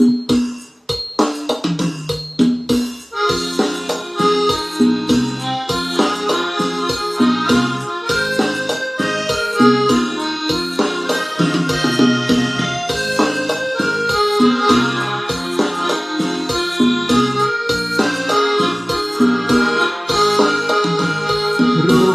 รู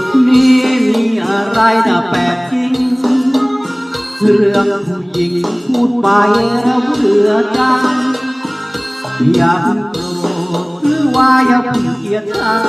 ปนี้มีอะไรน่ะแปลก เรื่องผู้หญิงพูดไปแล้วเบื่อจังอย่าเพิ่งโกรธหรือว่าอย่าเพิ่งเกลียดชัง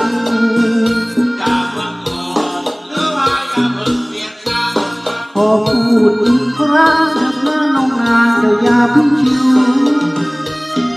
อย่าเพิ่งโกรธหรือว่าอย่าเพิ่งเกลียดชังพอพูดอีกครั้งเมื่อน้องนางจะอย่าเพิ่งชิว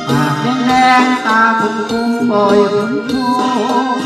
ปากแดงๆตาคมคมๆปล่อยผมโชว์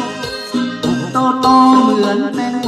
อกโตโตเหมือนแตงโม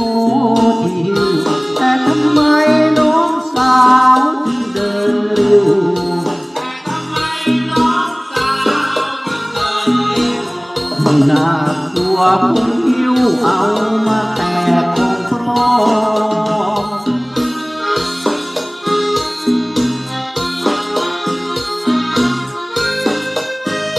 ที่ วหน้าตัวผมหิวเอามาแต่ของพร้อม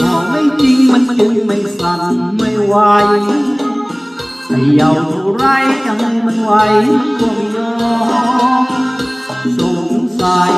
ขอไม่จริงมันจึงไม่สั่นไม่ไหว ไอ้เยาเท่าไรจะให้มันไหวก็ไม่ยอมสงสัย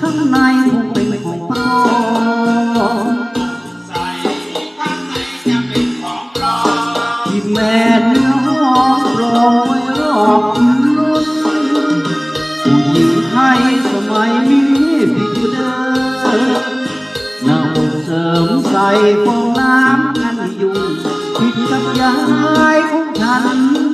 ข้างในคงเป็นของปลอมใส่ข้างในจะเป็นของปลอมที่แม่เนื้อหอมปลอมไว้รอบลุ้นผู้หญิงไทยสมัยนี้ผิดเดิมเนาเสริมใส่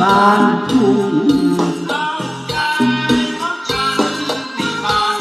บ้านทุ่งน้องชายของฉันที่บ้าน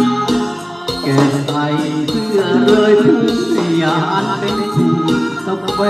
แกใส่เพื่อเลยผู้ยานเป็นทุ่งกาแว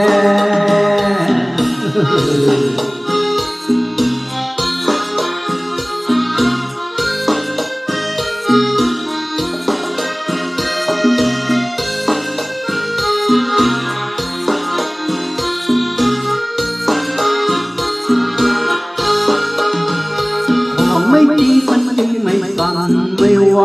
มันมันจึงไม่สั่นไม่ไหว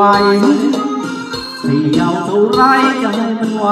ให้ยาวเท่าไรจะให้มันไหว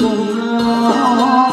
คงยอม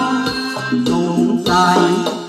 สงสัย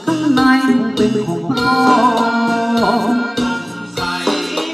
ข้างในคงเป็นของปลอมใส่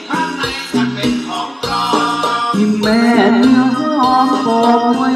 ข้างในจะเป็นของปลอมที่แม่เนื้อหอมบอกไว้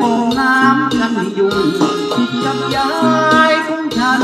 ฟองน้ำกันอยู่ผิดกับยายของฉัน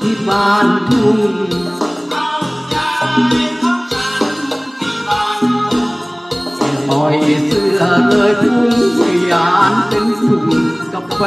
ที่บ้านทุ่งอยของฉันที่บ้านปล่อยเสื้อเลยพุ่งยานเป็นถุงกาแฟ